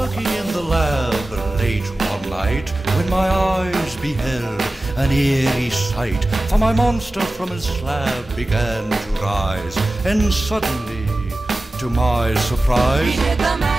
working in the lab late one night when my eyes beheld an eerie sight. For my monster from his slab began to rise, and suddenly, to my surprise,